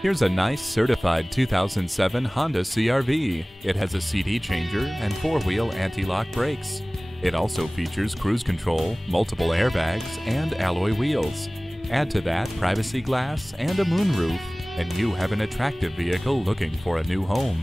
Here's a nice certified 2007 Honda CRV. It has a CD changer and four-wheel anti-lock brakes. It also features cruise control, multiple airbags, and alloy wheels. Add to that privacy glass and a moonroof, and you have an attractive vehicle looking for a new home.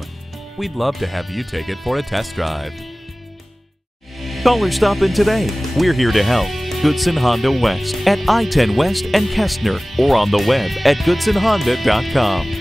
We'd love to have you take it for a test drive. Call or stop in today. We're here to help. Goodson Honda West at I 10 West and Gessner or on the web at goodsonhonda.com.